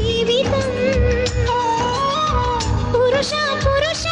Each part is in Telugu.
జీవితం. పురుష పురుష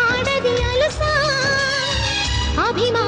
ఆడది అలసా. అభిమాన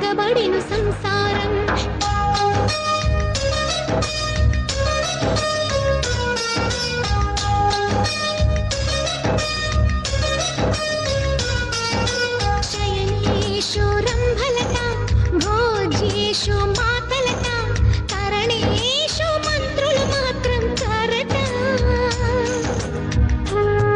తెగబడిన సంసారం.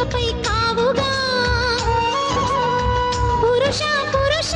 ఇకపై కావుగా. పురుష పురుష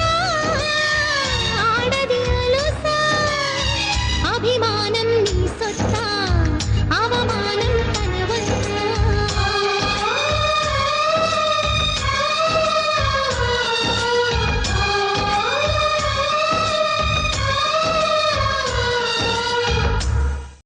ఆడది అభిమా